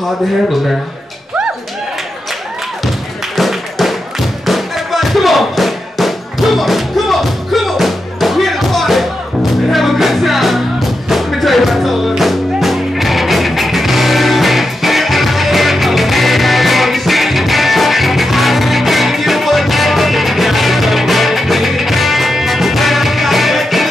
hard to handle now.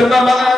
Mama